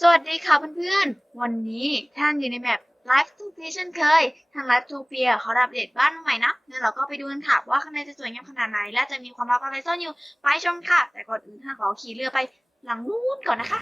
สวัสดีค่ะเพื่อนๆ วันนี้ท่านอยู่ในแมป Live to p เช่นเคย ทาง Live to p เขาอัปเดตบ้านใหม่นะงั้นเราก็ไปดูกันค่ะว่าข้างในจะสวยงามขนาดไหน และจะมีความลับอะไรซ่อนอยู่ ไปชมค่ะ แต่ก่อนอื่นท่านขอขี่เรือไปหลังนู้นก่อนนะคะ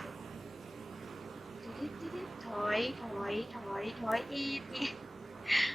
ถอย ถอย ถอย ถอยอีกนี่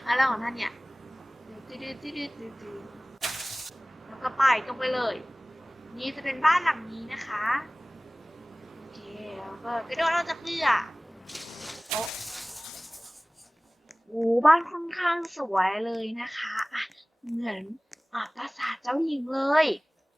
อะไรของท่านเนี่ยแล้วก็ไปตรงไปเลย นี่จะเป็นบ้านหลังนี้นะคะ เคแล้วก็กระโดดเราจะเพื่อโอ้โหบ้านค่อนข้างสวยเลยนะคะอะเหมือนอะปราสาทเจ้าหญิงเลย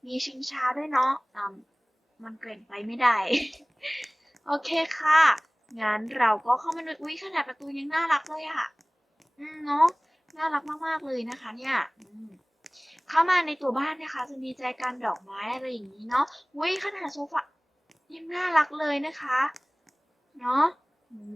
มีชิงช้าด้วยเนาะอ่ามันเกรงไปไม่ได้ โอเคค่ะงั้นเราก็เข้ามาดูอุ้ยขนาดประตูยังน่ารักเลยอะอืมเนาะน่ารักมากๆเลยนะคะ เนี่ยเข้ามาในตัวบ้านนะคะ จะมีใจกันดอกไม้อะไรอย่างนี้เนาะอุ้ยขนาดโซฟา ยังน่ารักเลยนะคะ เนาะ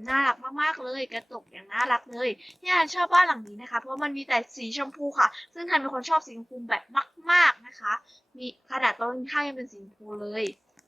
น่ารักมากๆเลยกระตกอย่างน่ารักเลยที่อันชอบบ้านหลังนี้นะคะ เพราะมันมีแต่สีชมพูค่ะ ซึ่งทันเป็นคนชอบสีชมพูแบบมาก ๆนะคะ มีขนาดโต๊ะกินข้าวยังเป็นสีชมพูเลย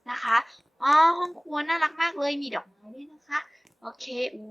นะคะอ๋อห้องครัวน่ารักมากเลยมีดอกไม้ด้วยนะคะโอเคโอ้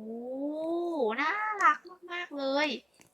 น่ารักมากๆเลย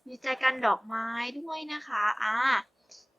มีใจกันดอกไม้ด้วยนะคะอ่า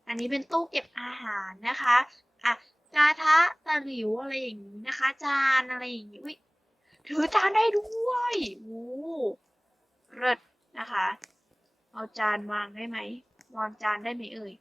อันนี้เป็นตู้เก็บอาหารนะคะอะกระทะะหลิวอะไรอย่างนี้นะคะ จานอะไรอย่างนี้อุ้ยถือจานได้ด้วยโอ้เลิศนะคะ เอาจานวางได้ไหมวางจานได้ไหมเอ่ย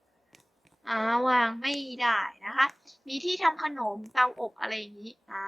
อ่าวางไม่ได้นะคะ มีที่ทำขนมเตาอบอะไรอย่างนี้อ่า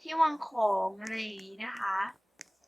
ที่วางของอะไรอย่างนี้นะคะ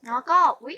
แล้วก็อุ้ย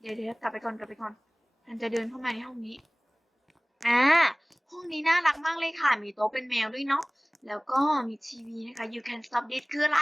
เดี๋ยวเดี๋ยวกลับไปก่อนกลับไปก่อนมันจะเดินเข้ามาในห้องนี้อ่าห้องนี้น่ารักมากเลยค่ะ มีโต๊ะเป็นแมวด้วยเนาะ แล้วก็มีทีวีนะคะ you can stop this คืออะไร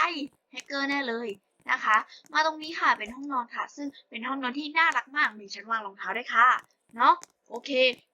แฮกเกอร์แน่เลยนะคะ มาตรงนี้ค่ะเป็นห้องนอนค่ะ ซึ่งเป็นห้องนอนที่น่ารักมากมีชั้นวางรองเท้าด้วยค่ะเนาะโอเค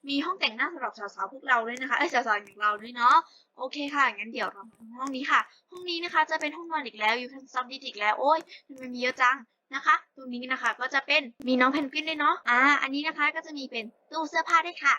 มีห้องแต่งหน้าสำหรับสาวๆพวกเราด้วยนะคะ เอ้ยสาวๆอย่างเราด้วยเนาะ โอเคค่ะ งั้นเดี๋ยวเราห้องนี้ค่ะ ห้องนี้นะคะจะเป็นห้องนอนอีกแล้ว you can stop this อีกแล้ว โอ้ยทำไมมีเยอะจังนะคะ ตรงนี้นะคะก็จะเป็นมีน้องเพนกวินด้วยเนาะ อ่า อันนี้นะคะก็จะมีเป็นตู้เสื้อผ้าด้วยค่ะ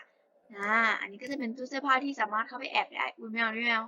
อ่า อันนี้ก็จะเป็นตู้เสื้อผ้าที่สามารถเข้าไปแอบได้อุ้ยแมวนี่แมว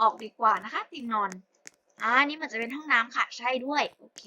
ออกดีกว่านะคะเตียงนอนอ่านี่มันจะเป็นห้องน้ำค่ะใช่ด้วย โอเค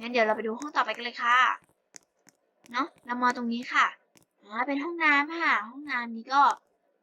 งั้นเดี๋ยวเราไปดูห้องต่อไปกันเลยค่ะเนาะเรามาตรงนี้ค่ะอ่าเป็นห้องน้ำค่ะ ห้องน้ำนี้ก็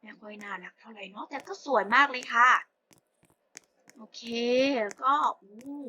ไม่ค่อยน่ารักเท่าไหร่เนาะแต่ก็สวยมากเลยค่ะ โอเคก็อู้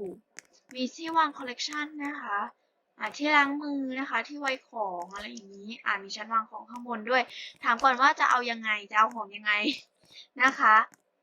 มีที่วางคอลเลกชันนะคะอ่าที่ล้างมือนะคะ ที่ไว้ของอะไรอย่างนี้ อ่ามีชั้นวางของข้างบนด้วย ถามก่อนว่าจะเอายังไงจะเอาของยังไงนะคะ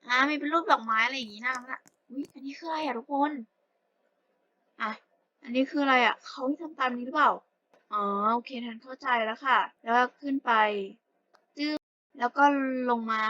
อ่ามีเป็นรูปดอกไม้อะไรอย่างนี้น่ารักอะอุ้ยอันนี้คืออะไรอะทุกคน อะ อันนี้คืออะไรอะเขาทำตามนี้หรือเปล่า อ๋อโอเคทันเข้าใจแล้วค่ะ แล้วก็ขึ้นไปจื้อแล้วก็ลงมา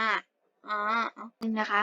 อ๋อเอาหนึ่งนะคะ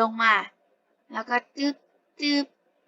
ลงมา แล้วก็จึ๊บจึ๊บ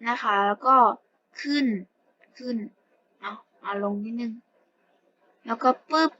นะคะ แล้วก็ขึ้นขึ้นเอาเอาลงนิดนึง แล้วก็ปึ๊บ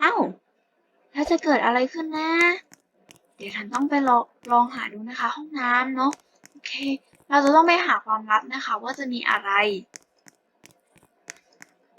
เอ้า แล้วจะเกิดอะไรขึ้นนะ เดี๋ยวฉันต้องไปลองลองหาดูนะคะ ห้องน้ำเนาะโอเค เราจะต้องไปหาความลับนะคะ ว่าจะมีอะไร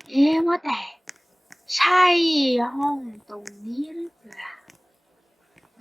เอ๊ะว่าแต่ ใช่ห้องตรงนี้หรือเปล่า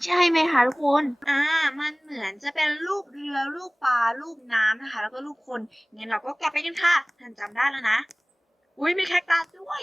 ใช่ไหมคะทุกคน อ่า มันเหมือนจะเป็นรูปเรือ รูปปลา รูปน้ำนะคะ แล้วก็รูปคน งั้นเราก็กลับไปกันค่ะท่านจำได้แล้วนะ อุ้ยมีแคคตัสด้วย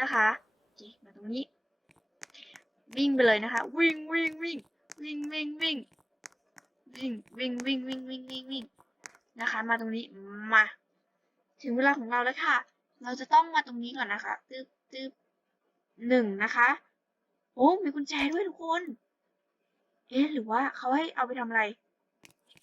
นะคะมาตรงนี้ วิ่งไปเลยนะคะ วิ่งวิ่งวิ่งวิ่งวิ่งวิ่งวิ่งวิ่งวิ่งวิ่งวิ่งวิ่งวิ่งนะคะ มาตรงนี้มา ถึงเวลาของเราแล้วค่ะ เราจะต้องมาตรงนี้ก่อนนะคะตึ๊บตึ๊บหนึ่งนะคะ โอ้ มีกุญแจด้วยทุกคน เอ๊ะหรือว่าเขาให้เอาไปทำอะไร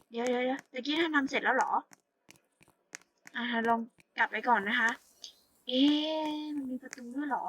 เดี๋ยวเดี๋ยวเดี๋ยวตะกี้ท่านทำเสร็จแล้วเหรอ อ่าลองกลับไปก่อนนะคะ เอ๊ะมันมีประตูด้วยเหรอ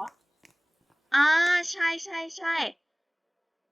อ่าใช่ใช่ใช่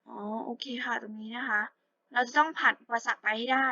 อ๋อโอเคค่ะตรงนี้นะคะ เราจะต้องผ่านอุปสรรคไปให้ได้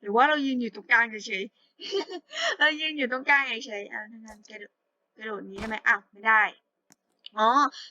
หรือว่าเรายืนอยู่ตรงกลางเฉยๆเรายืนอยู่ตรงกลางเฉยๆอ่าทางนั้นกระโดดกระโดดนี้ได้ไหมอ้าวไม่ได้อ๋อ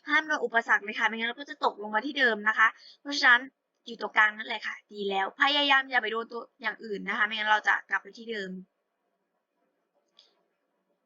ห้ามโดนอุปสรรคเลยค่ะไม่งั้นเราก็จะตกลงมาที่เดิมนะคะ เพราะฉะนั้นอยู่ตรงกลางนั่นแหละค่ะ ดีแล้วพยายามอย่าไปโดนตัวอย่างอื่นนะคะ ไม่งั้นเราจะกลับไปที่เดิม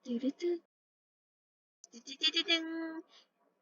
ตึ๊ดตึ๊ดตึ๊ดตึ๊ดตึ๊ดตึ๊ดตึ๊ด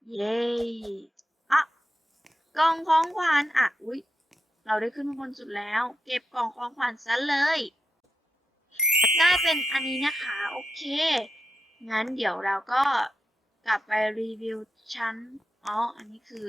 เย้อะกล่องของขวัญอะอุ้ยเราได้ขึ้นมาบนสุดแล้ว เก็บกล่องของขวัญซะเลย ได้เป็นอันนี้นะคะ โอเค งั้นเดี๋ยวเราก็กลับไปรีวิวชั้น อ๋อ อันนี้คือ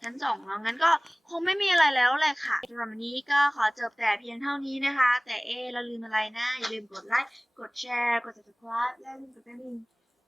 ชั้นสองแล้วงั้นก็คงไม่มีอะไรแล้วแหละค่ะสำหรับวันนี้ก็ขอจบแต่เพียงเท่านี้นะคะ แต่เอเราลืมอะไรนะ อย่าลืมกดไลค์ กดแชร์ กด subscribe และลืมกดกระดิ่ง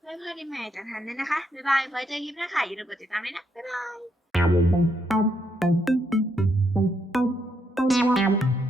พื่อเพื่อนที่ใหม่จะทันด้วยนะคะ บ๊ายบาย ไว้เจอคลิปหน้าค่ะอย่าลืมกดติดตามด้วยนะ บ๊ายบาย